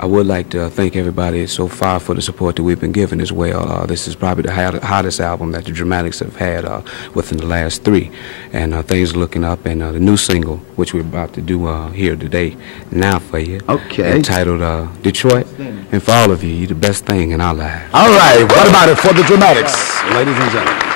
I would like to thank everybody so far for the support that we've been given as well. Uh, this is probably the hot- hottest album that the Dramatics have had uh, within the last three, and uh, things are looking up. And uh, the new single, which we're about to do uh, here today, now for you, Okay. entitled uh, "Detroit," and for all of you, you're the best thing in our lives. All right, what about it for the dramatics, ladies and gentlemen?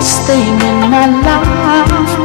Best thing in my life.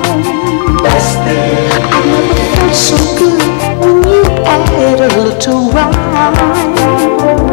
Best thing. I never felt so good when you add a little rhyme.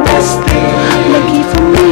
Best thing. Lucky for me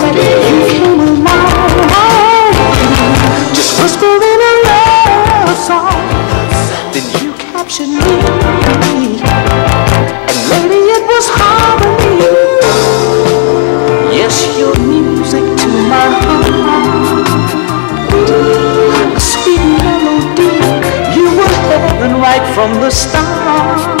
from the start.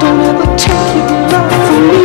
Don't ever take your love from me,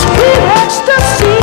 sweet ecstasy,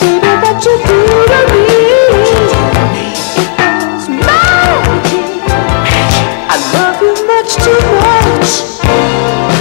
baby, that you do to me. It was magic. I love you much too much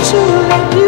to let you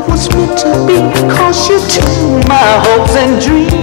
love what's meant to be, cause you tune my hopes and dreams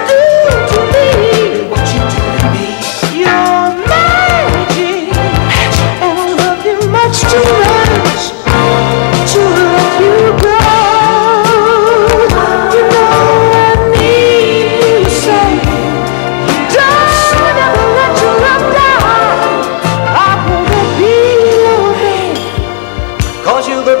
Cause best